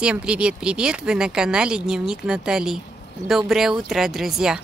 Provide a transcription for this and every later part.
Всем привет-привет! Вы на канале Дневник Натали. Доброе утро, друзья!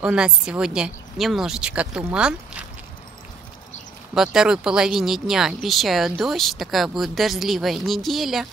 У нас сегодня немножечко туман. Во второй половине дня обещаю дождь. Такая будет дождливая неделя.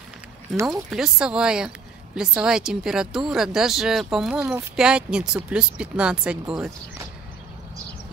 Но плюсовая. Плюсовая температура. Даже, по-моему, в пятницу плюс 15 будет.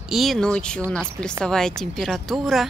И ночью у нас плюсовая температура.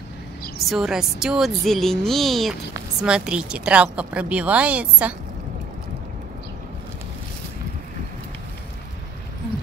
Все растет, зеленеет. Смотрите, травка пробивается.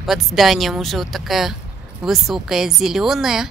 Под зданием уже вот такая высокая зеленая.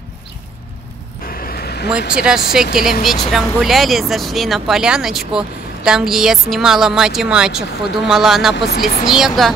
Мы вчера с Шекелем вечером гуляли, зашли на поляночку, там, где я снимала мать и мачеху. Думала, она после снега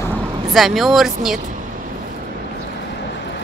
замерзнет.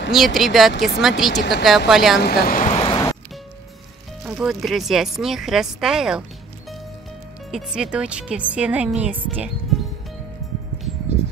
Нет, ребятки, смотрите, какая полянка. Вот, друзья, снег растаял, и цветочки все на месте.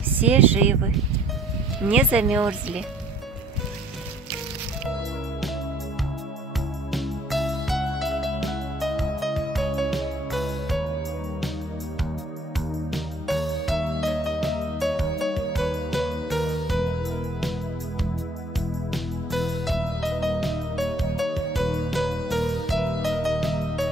Все живы, не замерзли.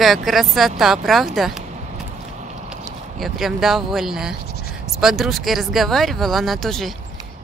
Такая красота, правда? Я прям довольная. С подружкой разговаривала, она тоже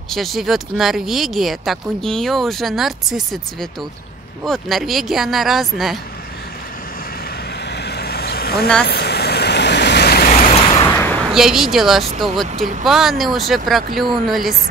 сейчас живет в Норвегии, так у нее уже нарциссы цветут. Вот, Норвегия, она разная. У нас я видела, что вот тюльпаны уже проклюнулись,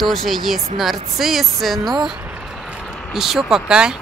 тоже есть нарциссы, но еще пока,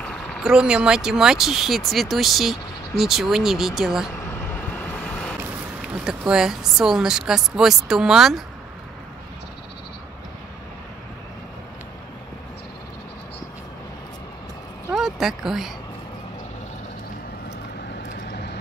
кроме мать и мачехи цветущей, ничего не видела. Вот такое солнышко сквозь туман. Вот такой.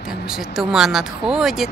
Там уже туман отходит.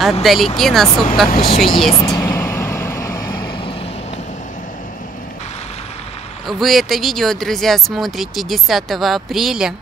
Отдалеке на сопках еще есть. Вы это видео, друзья, смотрите 10 апреля.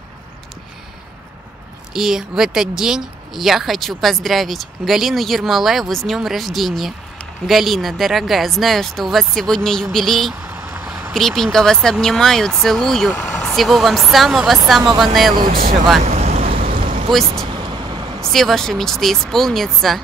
И в этот день я хочу поздравить Галину Ермолаеву с днем рождения. Галина, дорогая, знаю, что у вас сегодня юбилей. Крепенько вас обнимаю, целую. Всего вам самого-самого наилучшего. Пусть все ваши мечты исполнятся,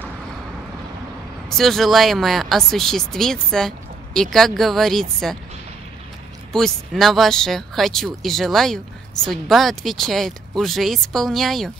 все желаемое осуществится. И, как говорится, Пусть на ваше «хочу» и «желаю» судьба отвечает «уже исполняю».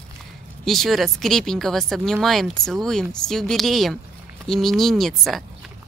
Еще раз крепенько вас обнимаем, целуем с юбилеем, именинница.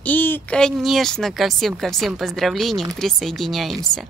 И, конечно, ко всем, ко всем поздравлениям присоединяемся.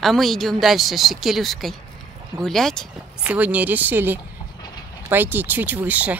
А мы идем дальше с Шекелюшкой гулять. Сегодня решили пойти чуть выше.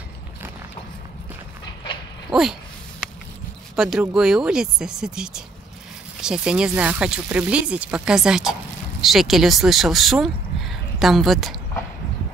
Ой, по другой улице, смотрите. Сейчас я не знаю, хочу приблизить, показать. Шекель услышал шум. Там вот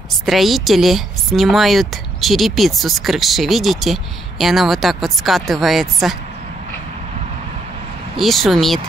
строители снимают черепицу с крыши, видите? И она вот так вот скатывается и шумит.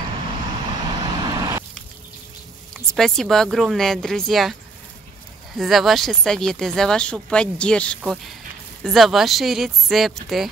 Спасибо огромное, друзья, за ваши советы, за вашу поддержку, за ваши рецепты.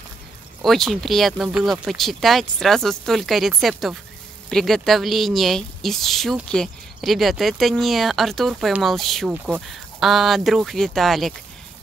Очень приятно было почитать. Сразу столько рецептов приготовления из щуки. Ребята, это не Артур поймал щуку, а друг Виталик.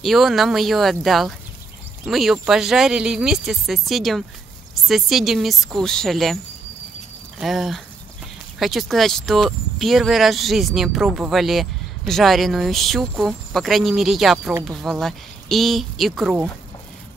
И он нам ее отдал. Мы ее пожарили и вместе с соседям, с соседями скушали. Э, хочу сказать, что первый раз в жизни пробовали жареную щуку. По крайней мере, я пробовала. И икру.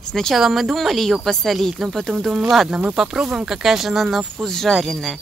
Сначала мы думали ее посолить, но потом думаем, ладно, мы попробуем, какая же она на вкус жареная.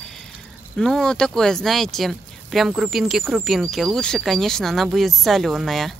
Ну, такое, знаете, прям крупинки-крупинки. Лучше, конечно, она будет соленая.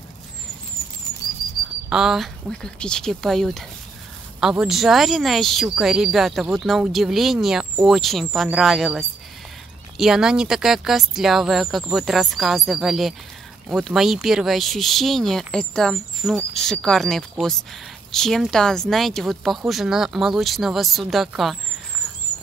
А, ой, как птички поют. А вот жареная щука, ребята, вот на удивление очень понравилась. И она не такая костлявая, как вот рассказывали. Вот мои первые ощущения, это, ну, шикарный вкус. Чем-то, знаете, вот похоже на молочного судака.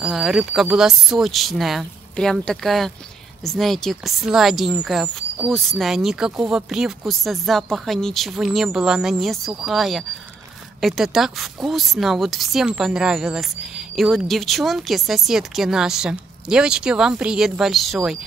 Э, рыбка была сочная, прям такая, знаете, сладенькая, вкусная, никакого привкуса, запаха, ничего не было, она не сухая. Это так вкусно, вот всем понравилось. И вот девчонки, соседки наши, девочки, вам привет большой.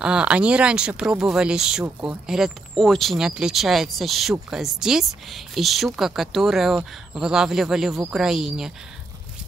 А, они раньше пробовали щуку. Говорят, очень отличается щука здесь и щука, которую вылавливали в Украине.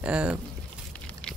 Э,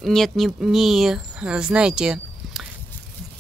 нет ни, ни знаете,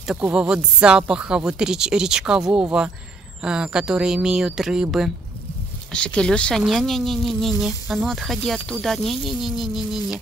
такого вот запаха вот реч, речкового, э, который имеют рыбы. Шекелюша, не-не-не-не-не-не. А ну отходи оттуда. Не-не-не-не-не-не-не.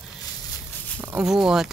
Вот.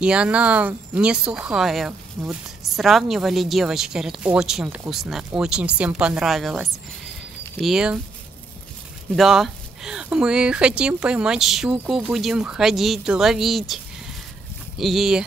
И она не сухая. Вот сравнивали девочки, говорят, очень вкусная, очень всем понравилось. И да, мы хотим поймать щуку, будем ходить, ловить. И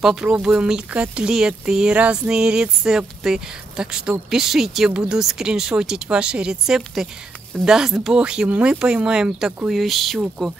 попробуем и котлеты, и разные рецепты. Так что пишите, буду скриншотить ваши рецепты. Даст Бог, и мы поймаем такую щуку.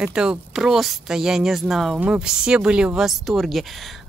Это просто, я не знаю, мы все были в восторге.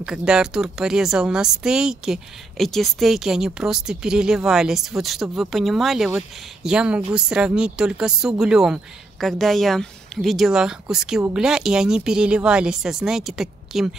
Когда Артур порезал на стейки, эти стейки, они просто переливались. Вот чтобы вы понимали, вот я могу сравнить только с углем. Когда я видела куски угля, и они переливались, а знаете, таким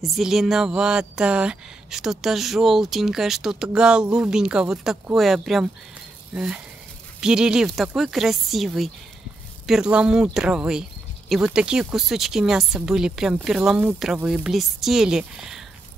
зеленовато, что-то желтенькое, что-то голубенькое, вот такое прям э, перелив такой красивый, перламутровый. И вот такие кусочки мяса были прям перламутровые, блестели.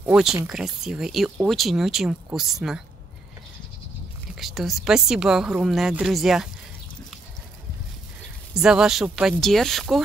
Очень красивые и очень-очень вкусно. Так что спасибо огромное, друзья за вашу поддержку.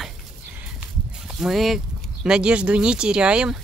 Мы надежду не теряем.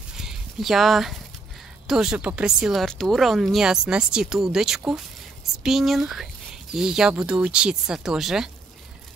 Я тоже попросила Артура, он мне оснастит удочку, спиннинг. И я буду учиться тоже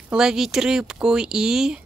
ловить рыбку. И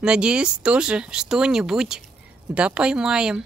надеюсь, тоже что-нибудь да поймаем.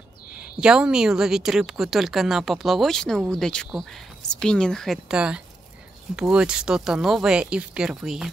Я умею ловить рыбку только на поплавочную удочку. Спиннинг это будет что-то новое и впервые.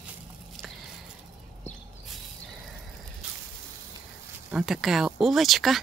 Вот такая улочка,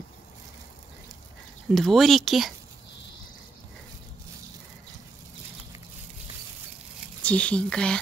дворики. Тихенькая.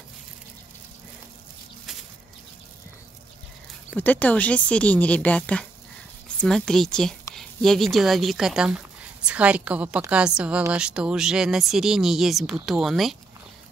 Вот это уже сирень, ребята. Смотрите, я видела Вика там с Харькова показывала, что уже на сирене есть бутоны.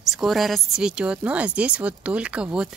Скоро расцветет. Ну а здесь вот только вот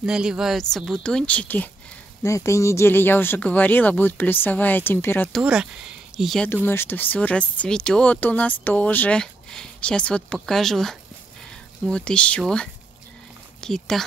наливаются бутончики. На этой неделе, я уже говорила, будет плюсовая температура. И я думаю, что все расцветет у нас тоже. Сейчас вот покажу. Вот еще какие-то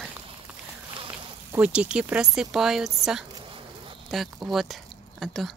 котики просыпаются. Так, вот, а то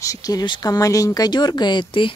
Шикелюшка маленько дергает и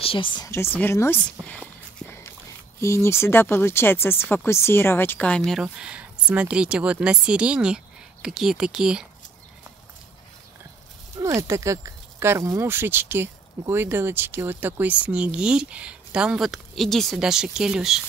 сейчас развернусь. И не всегда получается сфокусировать камеру. Смотрите, вот на сирене какие такие... Ну, это как кормушечки, гойдалочки, вот такой снегирь. Там вот, иди сюда, Шекелюш.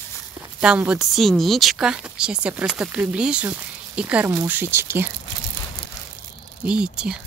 Там вот синичка. Сейчас я просто приближу. И кормушечки. Видите?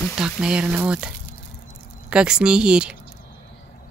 Вот так, наверное, вот. Как снегирь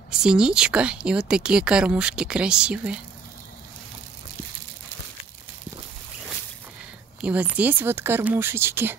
синичка и вот такие кормушки красивые. И вот здесь вот кормушечки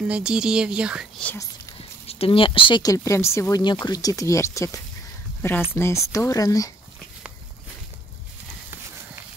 на деревьях. Сейчас. Что меня шекель прям сегодня крутит, вертит разные стороны.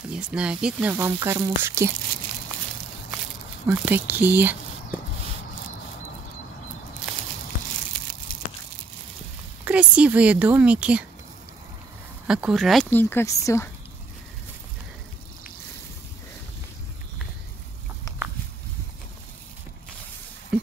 Не знаю, видно вам кормушки? Вот такие. красивые домики. Аккуратненько все.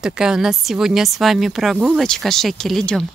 Такая у нас сегодня с вами прогулочка. Шекель, идем.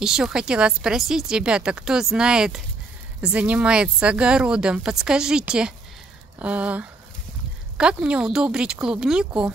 Еще хотела спросить, ребята, кто знает, занимается огородом, подскажите, э, как мне удобрить клубнику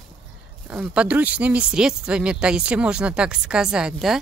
э, подручными средствами-то, если можно так сказать, да?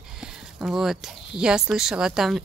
Вот, я слышала, там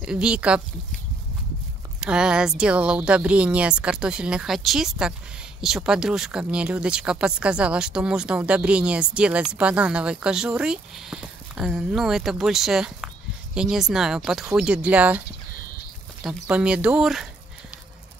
Вика э, сделала удобрение с картофельных очисток. Еще подружка мне, Людочка, подсказала, что можно удобрение сделать с банановой кожуры. Ну, это больше я не знаю, подходит для там, помидор,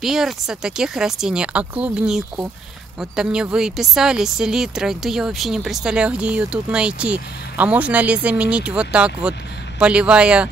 перца, таких растений, а клубнику. Вот там мне вы писали селитра, да я вообще не представляю, где ее тут найти. А можно ли заменить вот так вот, поливая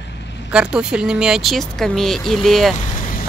картофельными очистками или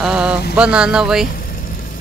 э, банановой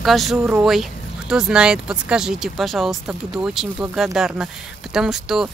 кожурой? Кто знает, подскажите, пожалуйста, буду очень благодарна. Потому что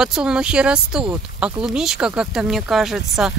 подсолнухи растут, а клубничка, как-то мне кажется,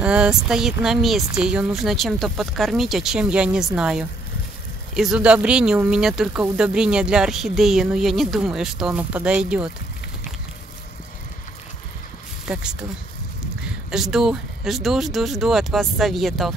э, стоит на месте. Ее нужно чем-то подкормить, а чем я не знаю. Из удобрений у меня только удобрение для орхидеи, но я не думаю, что оно подойдет. Так что жду, жду, жду, жду от вас советов.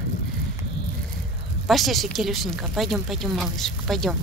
Пошли, Шекелюшенька, пойдем, пойдем, малышек, пойдем.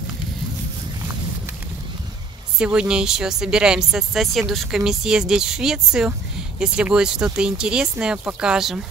Сегодня еще собираемся с соседушками съездить в Швецию. Если будет что-то интересное, покажем,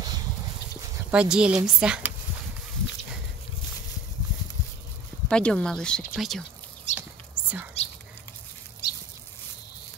поделимся. Пойдем, малышек, пойдем. Все.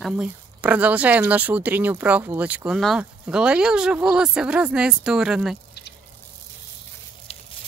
А мы продолжаем нашу утреннюю прогулочку. На голове уже волосы в разные стороны.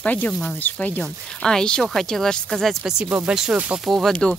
Пойдем, малыш, пойдем. А, еще хотела сказать спасибо большое по поводу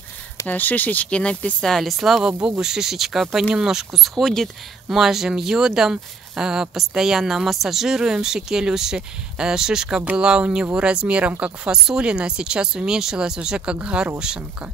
шишечки написали. Слава богу, шишечка понемножку сходит. Мажем йодом, э, постоянно массажируем шикелюши. Э, шишка была у него размером как фасолина, сейчас уменьшилась уже как горошинка.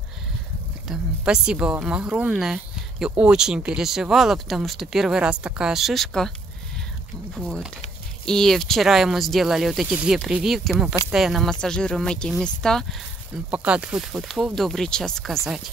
Спасибо вам огромное. И очень переживала, потому что первый раз такая шишка. Вот. И вчера ему сделали вот эти две прививки. Мы постоянно массажируем эти места пока тьфу-тьфу-тьфу в добрый час сказать.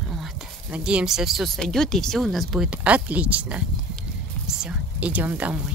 Вот. Надеемся, все сойдет и все у нас будет отлично. Все, идем домой.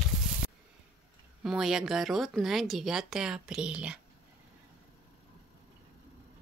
Мой огород на 9 апреля.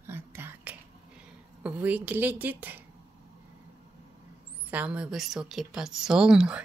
Вот так выглядит самый высокий подсолнух.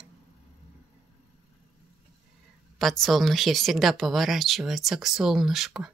Подсолнухи всегда поворачиваются к солнышку.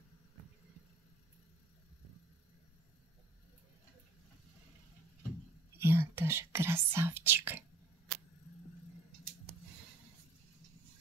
И он тоже красавчик.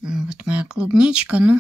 Ну, вот моя клубничка, ну,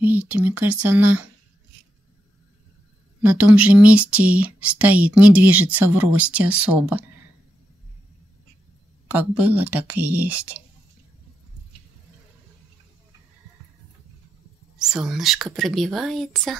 видите, мне кажется, она на том же месте и стоит, не движется в росте особо. Как было, так и есть. Солнышко пробивается. А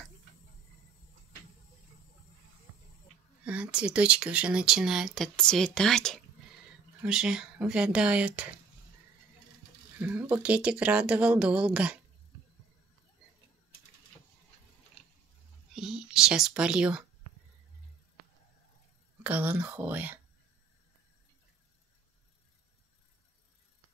цветочки уже начинают отцветать, уже увядают. Ну, букетик радовал долго. И сейчас полью каланхоя.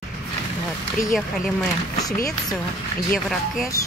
Вот, приехали мы в Швецию, Еврокэш.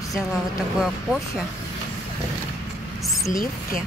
Взяла вот такое кофе сливки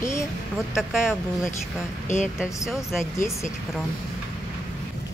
и вот такая булочка. И это все за 10 крон.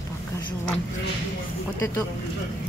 Покажу вам вот эту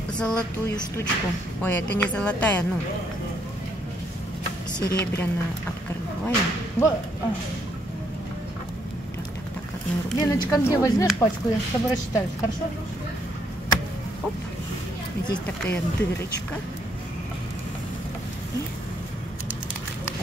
золотую штучку. Ой, это не золотая, ну, серебряную открываем. Так, так, так, одной рукой. Леночка, где возьмешь пачку, я с тобой рассчитаюсь, хорошо? Оп. Здесь такая дырочка.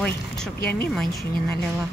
Ой, чтоб я мимо ничего не налила.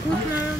Вкусно.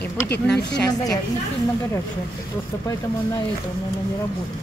И будет Ну, нам не сильно, счастье. горя... не сильно горячая. Просто поэтому она это, но она не работает.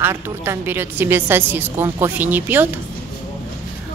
Артур там берет себе сосиску, он кофе не пьет.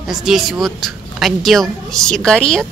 Здесь вот отдел сигарет.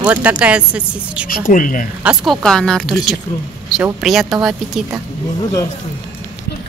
Вот такая сосисочка. Школьная. А сколько она, 10 Артурчик? крон. Все, приятного аппетита. Благодарствую.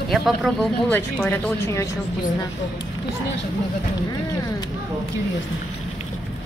Я попробовал булочку, говорят, очень-очень вкусно.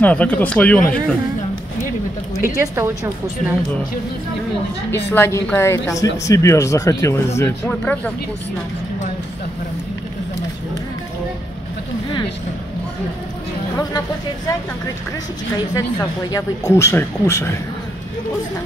А, так это слоеночка. Да. И тесто очень Ну вкусное. да. Слепую начиняем. И сладенькое это. Се- себе аж захотелось взять. Ой, правда вкусно. Взбивают с сахаром. И вот это замачивают. Колечко. Можно кофе взять, накрыть крышечкой и взять с собой. Я выпью. Кушай, кушай. Вкусно.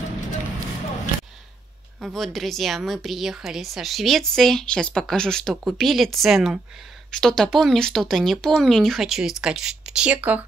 Вот, друзья, мы приехали со Швеции. Сейчас покажу, что купили, цену. Что-то помню, что-то не помню. Не хочу искать в в чеках.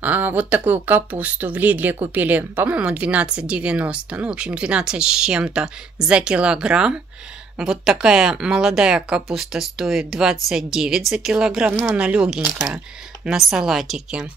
А, вот такую капусту в Лидле купили, по-моему, 12,90. Ну, в общем, 12 с чем-то за килограмм. Вот такая молодая капуста стоит 29 за килограмм. Но она легенькая на салатике.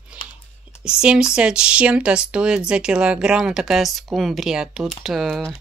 70 с чем-то стоит за килограмм такая скумбрия. Тут э,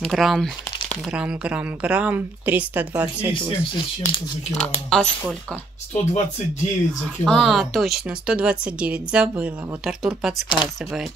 грамм, грамм, грамм, грамм, И 328. 70 с чем-то за килограмм. А сколько? 129 за А, килограмм. точно, 129, забыла. Вот Артур подсказывает.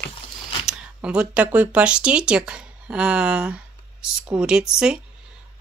Вот такой паштетик э, с курицы.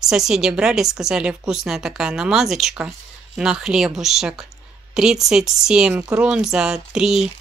Соседи брали, сказали, вкусная такая намазочка на хлебушек. 37 крон за 3,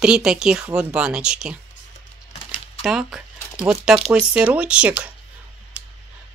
3 таких вот баночки. Так, вот такой сырочек,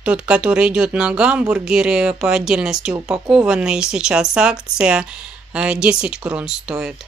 тот, который идет на гамбургеры, по отдельности упакованный, сейчас акция, э, 10 крон стоит.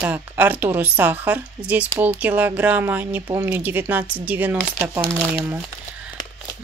Так, Артуру сахар, здесь полкилограмма, не помню, 19,90, по-моему.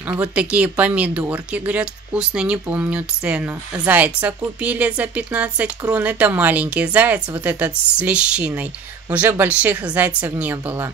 Вот такие помидорки, говорят, вкусно, не помню цену. Зайца купили за 15 крон. Это маленький заяц, вот этот с лещиной. Уже больших зайцев не было.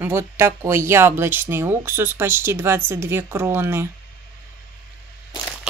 Вот такой яблочный уксус, почти 22 кроны.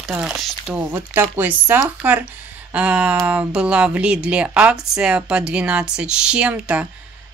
Так что, вот такой сахар. А, была в Лидле акция по 12 с чем-то.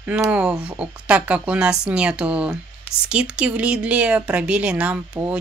Но так как у нас нету скидки в Лидле, пробили нам по,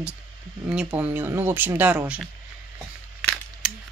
не помню, ну, в общем, дороже.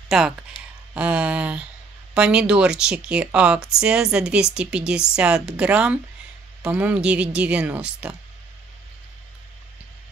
Так, э, помидорчики, акция за 250 грамм, по-моему, 9,90.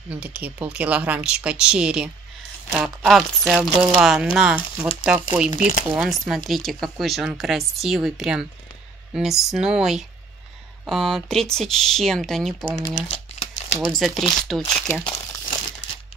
Ну, Такие полкилограммчика черри. Так, акция была на вот такой бекон. Смотрите, какой же он красивый, прям мясной. А, 30 с чем-то, не помню. Вот за три штучки.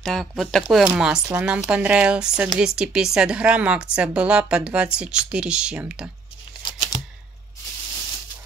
Так, вот такое масло нам понравилось. 250 грамм акция была по 24 с чем-то.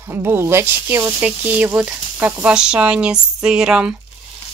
Булочки вот такие вот, как в Ашане с сыром.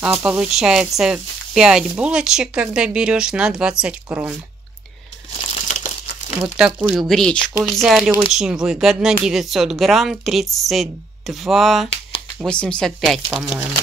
А, получается 5 булочек, когда берешь, на 20 крон. Вот такую гречку взяли, очень выгодно. 900 грамм, 32,85, по-моему.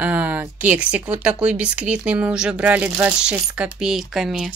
А, Кексик вот такой бисквитный мы уже брали, 26 с копейками.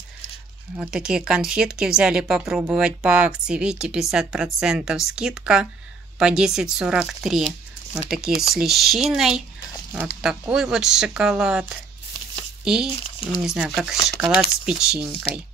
Вот такие конфетки взяли попробовать по акции. Видите, 50% скидка по 10,43. Вот такие с лещиной. Вот такой вот шоколад. И, не знаю, как шоколад с печенькой.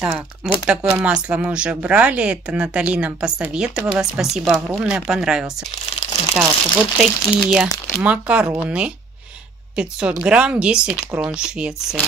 Так, вот такое масло мы уже брали. Это Натали нам посоветовала. Спасибо огромное, понравился. Так, вот такие макароны. 500 грамм, 10 крон Швеции.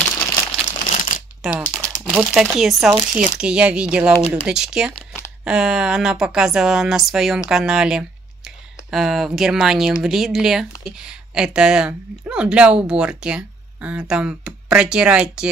Так, вот такие салфетки я видела у Людочки. Э, Она показывала на своем канале э, в Германии, в Лидле. Это ну, для уборки. Э, Там протирать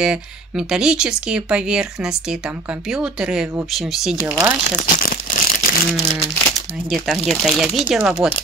металлические поверхности, там компьютеры, в общем, все дела. Сейчас где-то, где-то я видела. Вот,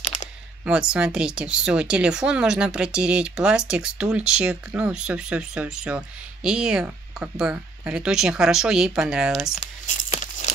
вот, смотрите, все, телефон можно протереть, пластик, стульчик, ну, все, все, все, все. И, как бы, говорит, очень хорошо, ей понравилось.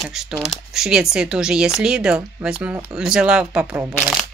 Так что в Швеции тоже есть Lidl, возьму, взяла попробовать.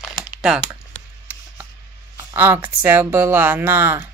Так, акция была на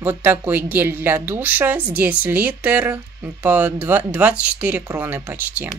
вот такой гель для душа. Здесь литр по два- 24 кроны почти.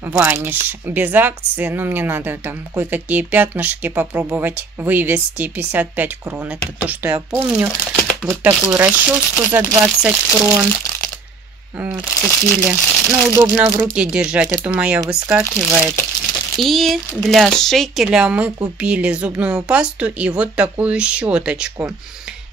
Ваниш без акции, но мне надо там кое-какие пятнышки попробовать вывести. 55 крон, это то, что я помню. Вот такую расческу за 20 крон вот, купили. Ну, удобно в руке держать, а то моя выскакивает. И для шейкеля мы купили зубную пасту и вот такую щеточку.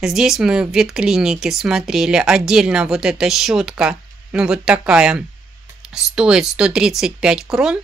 Здесь мы в ветклинике смотрели. Отдельно вот эта щетка, ну вот такая, стоит 135 крон.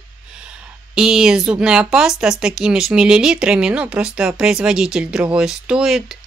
И зубная паста с такими же миллилитрами, ну просто производитель другой, стоит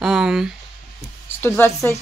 эм, 120,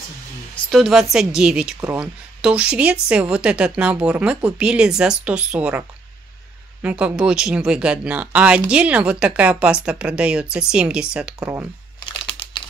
129 крон. То в Швеции вот этот набор мы купили за 140. Ну, как бы очень выгодно. А отдельно вот такая паста продается 70 крон.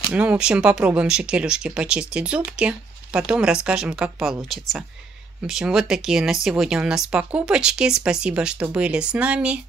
Ну, в общем, попробуем шекелюшки почистить зубки. Потом расскажем, как получится. В общем, вот такие на сегодня у нас покупочки. Спасибо, что были с нами.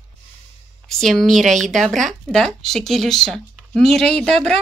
Всем мира и добра, да, Шекелюша? Мира и добра?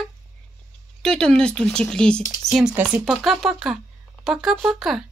Кто там на стульчик лезет? Всем скажи пока-пока. Пока-пока.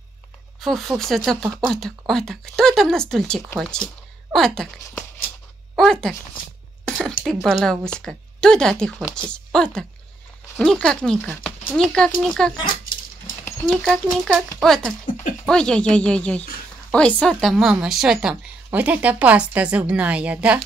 Фу-фу, все запах. Вот так, вот так. Кто там на стульчик хочет? Вот так. Вот так. Ты балавушка. Туда ты хочешь. Вот так. Никак, никак. Никак, никак. Вот так. Ой-ой-ой-ой-ой. Ой, что там, мама, что там? Вот это паста зубная, да?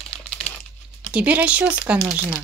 Тебе расческа нужна.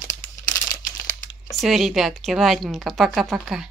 Все, ребятки, ладненько. Пока-пока.